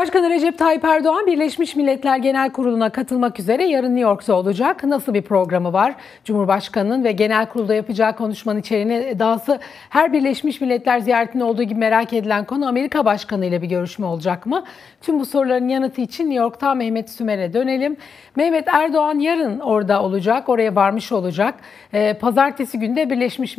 Cumhurbaşkanı Recep Tayyip Erdoğan Birleşmiş Milletler Genel Kurulu'na katılmak üzere yarın New York'ta olacak. Nasıl bir programı var? Cumhurbaşkanı'nın ve genel kurulda yapacağı konuşmanın içeriğine dahası her Birleşmiş Milletler ziyaretinde olduğu gibi merak edilen konu Amerika Başkanı ile bir görüşme olacak mı? Tüm bu soruların yanıtı için New York'ta Mehmet Sümer'e dönelim. Mehmet Erdoğan yarın orada olacak, oraya varmış olacak. Ee, pazartesi günde Birleşmiş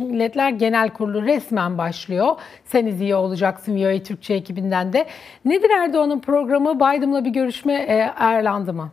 Milletler Genel Kurulu resmen başlıyor. Sen izliyor olacaksın VOA Türkçe ekibinden de. Nedir Erdoğan'ın programı Biden'la bir görüşme e, mı?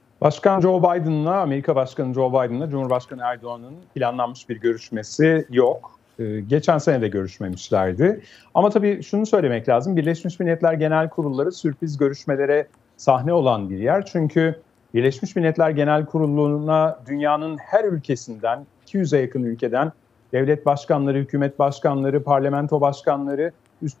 Başkan Joe Biden'la, Amerika Başkanı Joe Biden'la Cumhurbaşkanı Erdoğan'ın planlanmış bir görüşmesi yok. Ee, geçen sene de görüşmemişlerdi. Ama tabii şunu söylemek lazım. Birleşmiş Milletler Genel Kurulları sürpriz görüşmelere sahne olan bir yer. Çünkü Birleşmiş Milletler Genel Kurulu'na dünyanın her ülkesinden, 200'e yakın ülkeden devlet başkanları, hükümet başkanları, parlamento başkanları, üst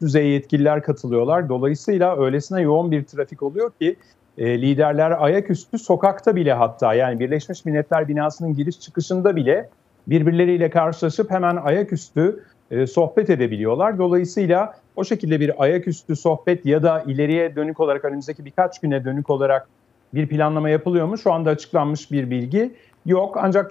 düzey yetkililer katılıyorlar. Dolayısıyla öylesine yoğun bir trafik oluyor ki e, liderler ayaküstü sokakta bile hatta yani Birleşmiş Milletler binasının giriş çıkışında bile birbirleriyle karşılaşıp hemen ayaküstü e, sohbet edebiliyorlar. Dolayısıyla o şekilde bir ayaküstü sohbet ya da ileriye dönük olarak önümüzdeki birkaç güne dönük olarak bir planlama yapılıyor mu? Şu anda açıklanmış bir bilgi yok. Ancak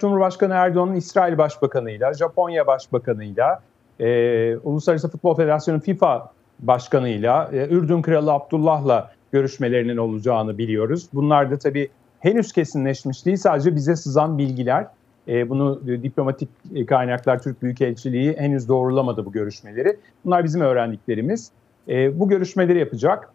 Cumhurbaşkanı Erdoğan'ın İsrail Başbakanı'yla, Japonya Başbakanı'yla, e, Uluslararası Futbol Federasyonu FIFA Başkanı'yla, e, Ürdün Kralı Abdullah'la görüşmelerinin olacağını biliyoruz. Bunlar da tabii henüz kesinleşmiş değil, sadece bize sızan bilgiler. E, bunu e, diplomatik kaynaklar, Türk Büyükelçiliği henüz doğrulamadı bu görüşmeleri. Bunlar bizim öğrendiklerimiz. E, bu görüşmeleri yapacak.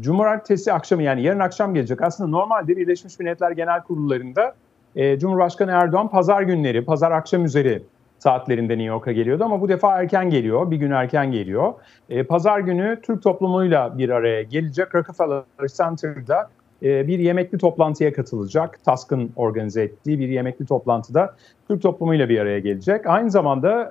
Cumartesi akşamı yani yarın akşam gelecek. Aslında normalde Birleşmiş Milletler Genel Kurullarında e, Cumhurbaşkanı Erdoğan pazar günleri, pazar akşam üzeri saatlerinde New York'a geliyordu ama bu defa erken geliyor, bir gün erken geliyor. E, Pazar günü Türk toplumuyla bir araya gelecek. Rockefeller Center'da e, bir yemekli toplantıya katılacak. TASK'ın organize ettiği bir yemekli toplantıda Türk toplumuyla bir araya gelecek. Aynı zamanda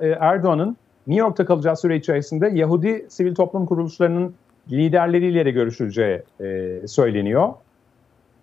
e, Erdoğan'ın New York'ta kalacağı süre içerisinde Yahudi sivil toplum kuruluşlarının liderleriyle de görüşüleceği e, söyleniyor.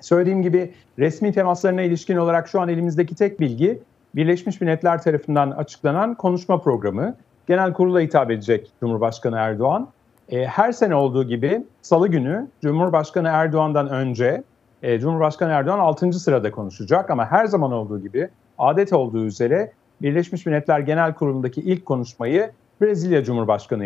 Söylediğim gibi resmi temaslarına ilişkin olarak şu an elimizdeki tek bilgi Birleşmiş Milletler tarafından açıklanan konuşma programı. Genel kurula hitap edecek Cumhurbaşkanı Erdoğan. E, her sene olduğu gibi salı günü Cumhurbaşkanı Erdoğan'dan önce e, Cumhurbaşkanı Erdoğan 6. sırada konuşacak ama her zaman olduğu gibi adet olduğu üzere Birleşmiş Milletler Genel Kurulu'ndaki ilk konuşmayı Brezilya Cumhurbaşkanı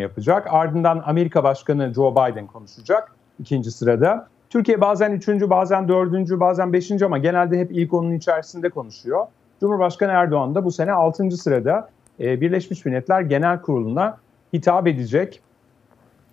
yapacak. Ardından Amerika Başkanı Joe Biden konuşacak ikinci sırada. Türkiye bazen üçüncü, bazen dördüncü, bazen beşinci ama genelde hep ilk onun içerisinde konuşuyor. Cumhurbaşkanı Erdoğan da bu sene 6. sırada e, Birleşmiş Milletler Genel Kurulu'na hitap edecek.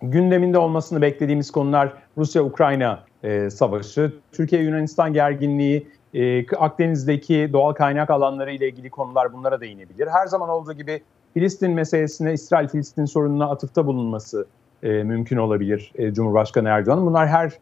Gündeminde olmasını beklediğimiz konular Rusya-Ukrayna e, savaşı, Türkiye-Yunanistan gerginliği, e, Akdeniz'deki doğal kaynak alanları ile ilgili konular bunlara değinebilir. Her zaman olduğu gibi Filistin meselesine, İsrail-Filistin sorununa atıfta bulunması mümkün olabilir Cumhurbaşkanı Erdoğan'ın. Bunlar her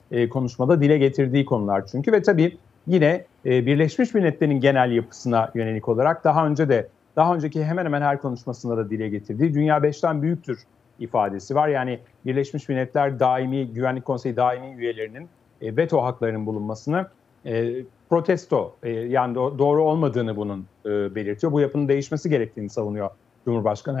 konuşmada dile getirdiği konular çünkü ve tabii yine e, Birleşmiş Milletler'in genel yapısına yönelik olarak daha önce de daha önceki hemen hemen her konuşmasında da dile getirdiği dünya beşten büyüktür ifadesi var. Yani Birleşmiş Milletler Daimi Güvenlik Konseyi daimi üyelerinin e, veto haklarının bulunmasını e, protesto yani do- doğru olmadığını bunun belirtiyor. Bu yapının değişmesi gerektiğini savunuyor Cumhurbaşkanı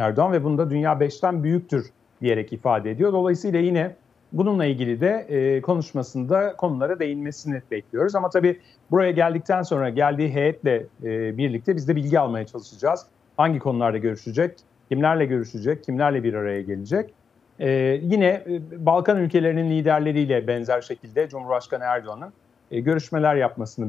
Erdoğan ve bunu da dünya beşten büyüktür diyerek ifade ediyor. Dolayısıyla yine Bununla ilgili de e, konuşmasında konulara değinmesini bekliyoruz. Ama tabii buraya geldikten sonra geldiği heyetle e, birlikte biz de bilgi almaya çalışacağız. Hangi konularda görüşecek, kimlerle görüşecek, kimlerle bir araya gelecek. E, yine e, Balkan ülkelerinin liderleriyle benzer şekilde Cumhurbaşkanı Erdoğan'ın e, görüşmeler yapmasını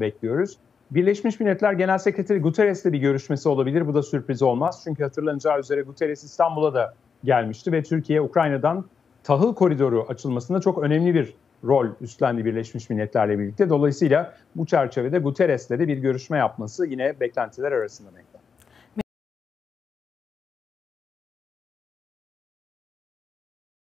bekliyoruz. Birleşmiş Milletler Genel Sekreteri Guterres'le bir görüşmesi olabilir. Bu da sürpriz olmaz. Çünkü hatırlanacağı üzere Guterres İstanbul'a da gelmişti ve Türkiye Ukrayna'dan tahıl koridoru açılmasında çok önemli bir rol üstlendi Birleşmiş Milletler'le birlikte. Dolayısıyla bu çerçevede Guterres'le de bir görüşme yapması yine beklentiler arasında.